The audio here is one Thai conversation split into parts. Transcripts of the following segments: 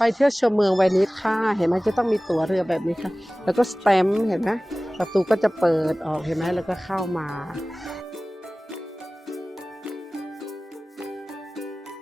ไปเที่ยวชมเมืองไวนิสค่ะ เห็นไหมจะต้องมีตั๋วเรือแบบนี้ค่ะ แล้วก็สแตมป์เห็นไหมประตูก็จะเปิดออกเห็นไหมแล้วก็เข้ามา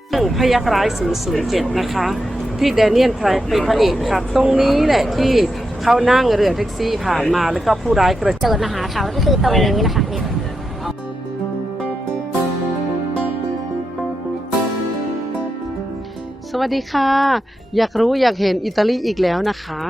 เรื่องพยักร้าย007 นะคะ ที่แดเนียลไทรเป็นพระเอกค่ะ ตรงนี้แหละที่เขานั่งเรือแท็กซี่ผ่านมาแล้วก็ผู้ร้ายกระโจนมาหาเขาก็คือตรงนี้แหละค่ะเนี่ย วัสดีค่ะ อยากรู้อยากเห็นอิตาลีอีกแล้วนะคะ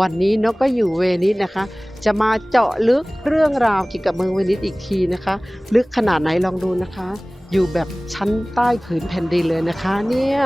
วันนี้นกก็อยู่เวนิสนะคะ จะมาเจาะลึกเรื่องราวเกี่ยวกับเมืองเวนิสอีกทีนะคะ ลึกขนาดไหนลองดูนะคะ อยู่แบบชั้นใต้ผืนแผ่นดินเลยนะคะ เนี่ย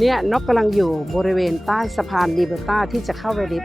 เนี่ยนกกำลังอยู่บริเวณใต้สะพานลิเบอร์ตาที่จะเข้าเวนิส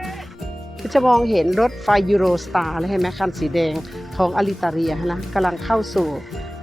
จะมองเห็นรถไฟยูโรสตาร์เลยเห็นไหมคันสีแดงของอลิตาเรียนะกำลังเข้าสู่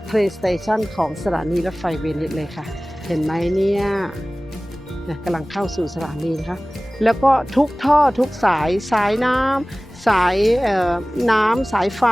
เทรนสเตชันของสถานีรถไฟเวนิสเลยค่ะ เห็นไหมเนี่ย นะกำลังเข้าสู่สถานีนะคะแล้วก็ทุกท่อทุกสายสายน้ำสายน้ำสายไฟ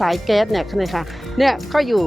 สายแก๊สเนี่ยนี่ยค่ะเนี่ยก็อยู่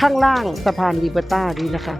ข้างล่างสะพานลิเบอร์ต้านี่นะคะ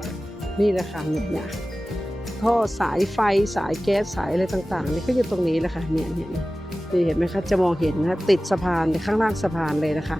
นี่แหละคะเนี่ยเนี่ยท่อสายไฟสายแก๊สสายอะไรต่างๆนี่ก็อยู่ตรงนี้แหละค่ะเนี่ยเนี่ยเนี่ยนี่เห็นไหมคะจะมองเห็นนะติดสะพานข้างล่างสะพานเลยนะคะ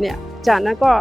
เนี่ยจากนั้นก็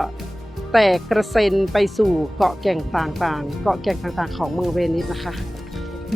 แตกกระเซ็นไปสู่เกาะแก่งต่างๆ เกาะแก่งต่างๆ ของเมืองเวนิสนะคะ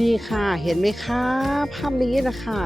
นี่ค่ะเห็นไหมคะภาพนี้นะคะ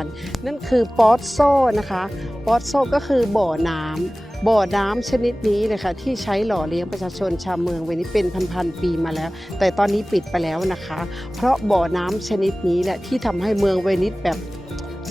นั่นคือปอตโซนะคะปอตโซก็คือบ่อน้ำบ่อน้ำชนิดนี้นะคะที่ใช้หล่อเลี้ยงประชาชนชาวเมืองเวนิสเป็นพันๆปีมาแล้ว แต่ตอนนี้ปิดไปแล้วนะคะ เพราะบ่อน้ำชนิดนี้แหละที่ทำให้เมืองเวนิสแบบ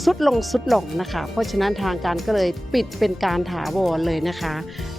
สุดลงสุดลงนะคะ เพราะฉะนั้นทางการก็เลยปิดเป็นการถาวรเลยนะคะ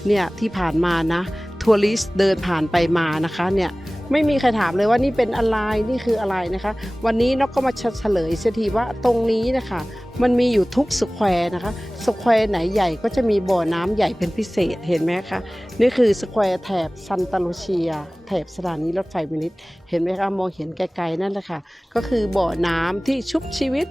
เนี่ยที่ผ่านมานะทัวริสเดินผ่านไปมานะคะเนี่ย ไม่มีใครถามเลยว่านี่เป็นอะไรนี่คืออะไรนะคะ วันนี้นกก็มาเฉลยเสียทีว่าตรงนี้นะคะ มันมีอยู่ทุกสแควร์นะคะ สแควร์ไหนใหญ่ก็จะมีบ่อน้ำใหญ่เป็นพิเศษเห็นไหมคะ นี่คือสแควร์แถบซันตาลูเชีย แถบสถานีรถไฟเวนิสเห็นไหมคะ มองเห็นไกลๆนั่นแหละค่ะ ก็คือบ่อน้ำที่ชุบชีวิต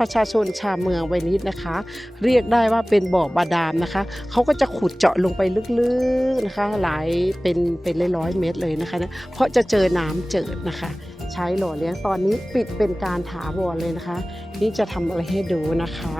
ประชาชนชาวเมืองเวนิสนะคะ เรียกได้ว่าเป็นบ่อบาดาลนะคะ เขาก็จะขุดเจาะลงไปลึกๆนะคะ หลายเป็นเป็นร้อยๆเมตรเลยนะคะนะเพราะจะเจอน้ำเจิดนะคะ ใช้หล่อเลี้ยงตอนนี้ปิดเป็นการถาวรเลยนะคะ นี่จะทำอะไรให้ดูนะคะ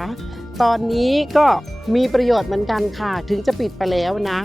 ตอนนี้ก็มีประโยชน์เหมือนกันค่ะ ถึงจะปิดไปแล้วนะ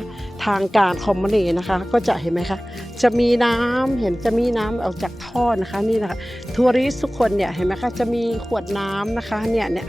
ทางการคอมมานีนะคะ ก็จะเห็นไหมคะ จะมีน้ำเห็นจะมีน้ำออกจากท่อนะคะนี่นะคะทัวริสทุกคนเนี่ยเห็นไหมคะจะมีขวดน้ำนะคะเนี่ยเนี่ย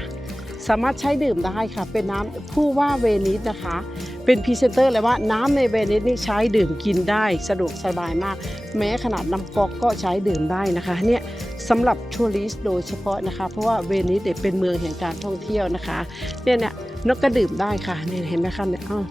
สามารถใช้ดื่มได้ค่ะ เป็นน้ำผู้ว่าเวนิสนะคะ เป็นพรีเซนเตอร์เลยว่าน้ำในเวนิสนี่ใช้ดื่มกินได้สะดวกสบายมาก แม้ขนาดน้ำก๊อกก็ใช้ดื่มได้นะคะเนี่ยสำหรับทัวริสโดยเฉพาะนะคะ เพราะว่าเวนิสเป็นเมืองแห่งการท่องเที่ยวนะคะเนี่ยเนี่ยนกก็ดื่มได้ค่ะเนี่ยเห็นไหมคะเนี่ยอ้าว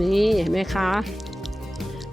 นี่เห็นไหมคะ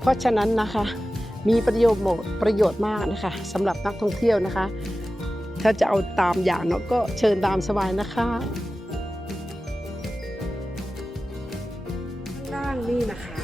เพราะฉะนั้นนะคะมีประโยชน์ประโยชน์มากนะคะสำหรับนักท่องเที่ยวนะคะ ถ้าจะเอาตามอย่างเนาะก็เชิญตามสบายนะคะ นี่นะคะ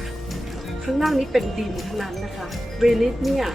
ข้างล่างนี้เป็นดินทั้งนั้นนะคะเวนิสเนี่ย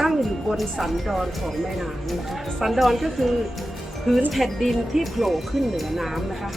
ตั้งอยู่บนสันดอนของแม่น้ำนะคะสันดอนก็คือพื้นแผ่นดินที่โผล่ขึ้นเหนือน้ำนะคะ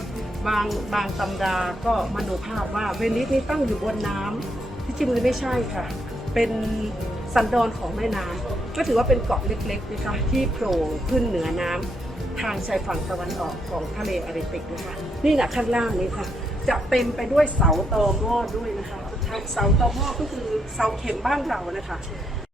บางบางตำราก็มโนภาพว่าเวนิสนี่ตั้งอยู่บนน้ำที่จริงมันไม่ใช่ค่ะ เป็นสันดอนของแม่น้ำก็ถือว่าเป็นเกาะเล็กๆนะคะที่โผล่ขึ้นเหนือน้ำ ทางชายฝั่งตะวันออกของทะเลอาริติกนะคะนี่นะข้างล่างนี้ค่ะ จะเต็มไปด้วยเสาตอหม้อด้วยนะคะเสาตอหม้อก็คือเสาเข็มบ้านเรานะคะ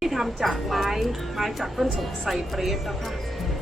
ที่ทำจากไม้ไม้จากต้นสนไซเปรสนะคะ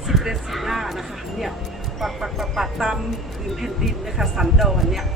ซิเปรสซีน่านะคะเนี่ยปักปักปักปักตามผืนแผ่นดินนะคะ สันดอนเนี่ย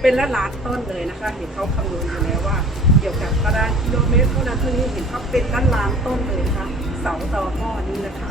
เป็นละล้านต้นเลยนะคะ เห็นเขาคำนวณอยู่แล้วว่า เกี่ยวกับตารางกิโลเมตรเท่านั้นเท่านี้เห็นเขาเป็นล้านล้านต้นเลยนะคะเสาตอหม้อนี้นะคะ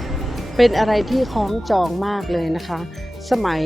เป็นอะไรที่คล้องจองมากเลยนะคะ สมัย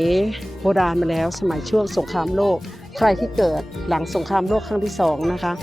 โบราณมาแล้วสมัยช่วงสงครามโลก ใครที่เกิดหลังสงครามโลกครั้งที่สองนะคะ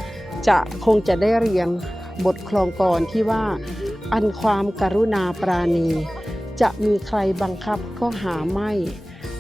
จะคงจะได้เรียนบทคลองกรที่ว่าอันความกรุณาปราณี จะมีใครบังคับก็หาไม่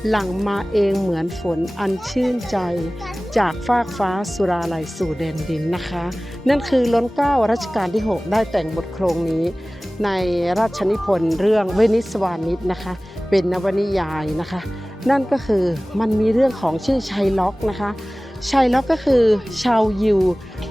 หลังมาเองเหมือนฝนอันชื่นใจ จากฟากฟ้าสุราลัยสู่แดนดินนะคะ นั่นคือล้นเก้ารัชกาลที่ 6 ได้แต่งบทโครงนี้ ในราชนิพนธ์เรื่องเวนิสวานิชนะคะ เป็นนวนิยายนะคะ นั่นก็คือมันมีเรื่องของชื่อชัยล็อกนะคะชัยล็อกก็คือชาวยิว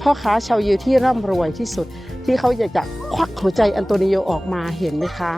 พ่อค้าชาวยิวที่ร่ำรวยที่สุด ที่เขาอยากจะควักหัวใจอันโตนิโอออกมาเห็นไหมคะ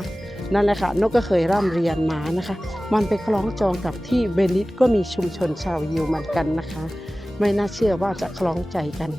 นั่นแหละค่ะนกก็เคยร่ำเรียนมานะคะ มันไปคล้องจองกับที่เวนิสก็มีชุมชนชาวยิวเหมือนกันนะคะ ไม่น่าเชื่อว่าจะคล้องใจกัน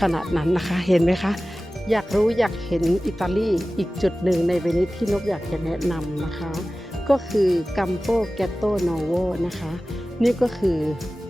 ขนาดนั้นนะคะ เห็นไหมคะ อยากรู้อยากเห็นอิตาลีอีกจุดหนึ่งในเวนิสที่นกอยากจะแนะนำนะคะ ก็คือกัมโปแกตโตโนโวนะคะ นี่ก็คือ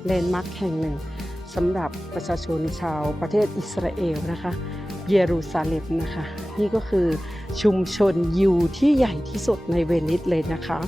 แลนด์มาร์คแห่งหนึ่งสำหรับประชาชนชาวประเทศอิสราเอลนะคะ เยรูซาเล็มนะคะ นี่ก็คือชุมชนยิวที่ใหญ่ที่สุดในเวนิสเลยนะคะ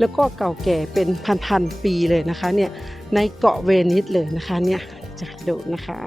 แล้วก็เก่าแก่เป็นพันๆปีเลยนะคะเนี่ยในเกาะเวนิสเลยนะคะเนี่ยจะดูนะคะ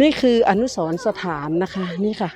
นี่คืออนุสรสถานนะคะนี่ค่ะ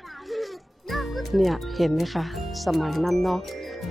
เนี่ยเห็นไหมคะสมัยนั้นเนาะ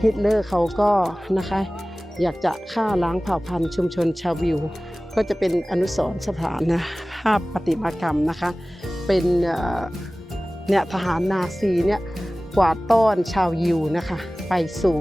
ฮิตเลอร์เขาก็นะคะ อยากจะฆ่าล้างเผ่าพันธุ์ชุมชนชาววิว ก็จะเป็นอนุสรสถานนะภาพประติมากรรมนะคะ เป็นเนี่ยทหารนาซีเนี่ยกวาดต้อนชาวยิวนะคะ ไปสู่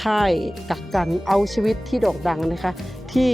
ค่ายกักกันเอาชีวิตที่โด่งดังนะคะ ที่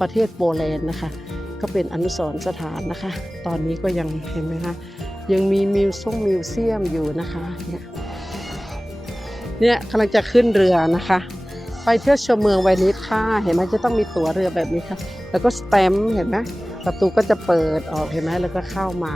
ประเทศโปแลนด์นะคะ ก็เป็นอนุสรสถานนะคะ ตอนนี้ก็ยังเห็นไหมคะ ยังมีมิวซ่งมิวเซียมอยู่นะคะเนี่ยเนี่ยกำลังจะขึ้นเรือนะคะ ไปเที่ยวชมเมืองไวนิสค่ะเห็นไหมจะต้องมีตั๋วเรือแบบนี้ค่ะ แล้วก็สแตมเห็นไหมประตูก็จะเปิดออกเห็นไหมแล้วก็เข้ามา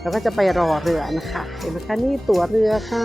แล้วก็จะไปรอเรือนะคะ เห็นไหมคะนี่ตั๋วเรือค่ะ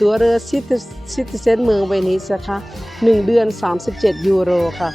ตั๋วเรือซิติซิติเซนเมืองเวนิสนะคะ1เดือน 37 ยูโรค่ะ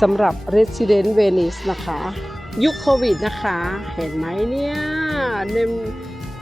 สำหรับ Resident Venice นะคะ ยุคโควิดนะคะ เห็นไหมเนี่ยใน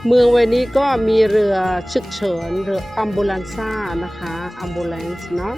เมืองเวนิสก็มีเรือฉุกเฉินเรืออัมบูลันซ่านะคะอัมบูเลนส์เนาะ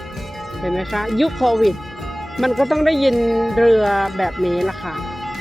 เห็นไหมคะ ยุคโควิด มันก็ต้องได้ยินเรือแบบนี้ละค่ะ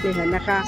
นี่เห็นไหมคะ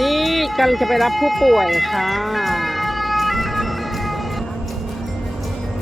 นี่กำลังจะไปรับผู้ป่วยค่ะ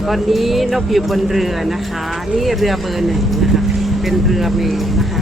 วันนี้นกอยู่บนเรือนะคะ นี่เรือเบอร์หนึ่งนะคะ เป็นเรือเมย์นะคะ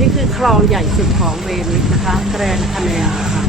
นี่คือคลองใหญ่สุดของเวนิสนะคะ แกรนด์คาเนลค่ะ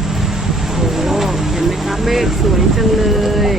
โอ้เห็นไหมคะเมฆสวยจังเลย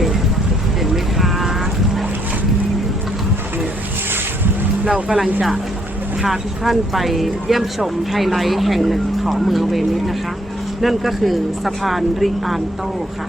เห็นไหมคะเนี่ยเรากำลังจะพาทุกท่านไปเยี่ยมชมไฮไลท์แห่งหนึ่งของเมืองเวนิสนะคะ นั่นก็คือสะพานริอันโตค่ะ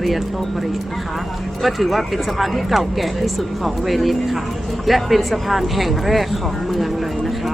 เรียนโตบรินะคะ ก็ถือว่าเป็นสะพานที่เก่าแก่ที่สุดของเวนิสค่ะ และเป็นสะพานแห่งแรกของเมืองเลยนะคะ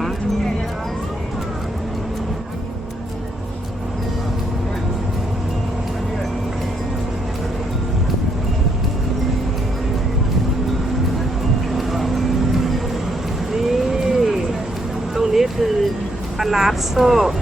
ลาโซ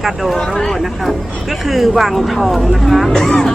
กาโดโรนะคะ ก็คือวังทองนะคะ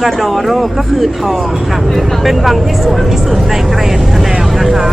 กาโดโรก็คือทองค่ะ เป็นวังที่สวยที่สุดในแกรนคาแนลนะคะ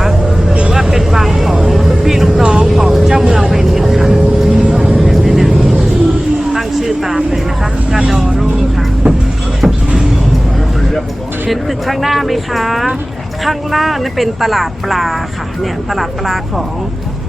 ถือว่าเป็นวังของลูกพี่ลูกน้องของเจ้าเมืองเวนิสค่ะเห็นไหมเนี่ยตั้งชื่อตามเลยนะคะกาโดโรค่ะ เห็นตึกข้างหน้าไหมคะ ข้างล่างนี่เป็นตลาดปลาค่ะเนี่ยตลาดปลาของ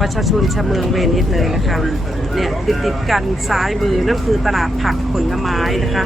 ประชาชนชาวเมืองเวนิสเลยนะคะเนี่ยติดติดกันซ้ายมือนั่นคือตลาดผักผลไม้นะคะ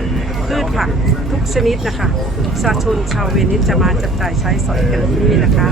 พืชผักทุกชนิดนะคะประชาชนชาวเวนิสจะมาจับจ่ายใช้สอยกันที่นี่นะคะ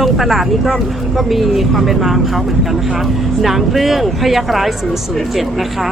ตรงตลาดนี้ก็ก็มีความเป็นมาของเขาเหมือนกันนะคะ หนังเรื่องพยักร้าย007 นะคะ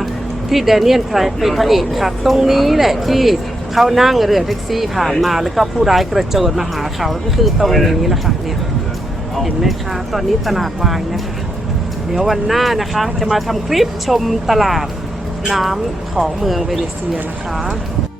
ที่แดเนียลไครเป็นพระเอกค่ะ ตรงนี้แหละที่เขานั่งเรือแท็กซี่ผ่านมา แล้วก็ผู้ร้ายกระโจนมาหาเขาก็คือตรงนี้แหละค่ะเนี่ยเห็นไหมคะ ตอนนี้ตลาดวายนะคะ เดี๋ยววันหน้านะคะ จะมาทำคลิปชมตลาดน้ำของเมืองเวเนเซียนะคะ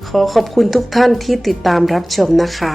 ขอขอบคุณทุกท่านที่ติดตามรับชมนะคะ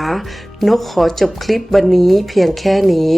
นกขอจบคลิปวันนี้เพียงแค่นี้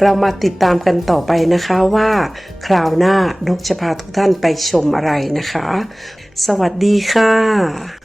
เรามาติดตามกันต่อไปนะคะว่า คราวหน้านกจะพาทุกท่านไปชมอะไรนะคะ สวัสดีค่ะ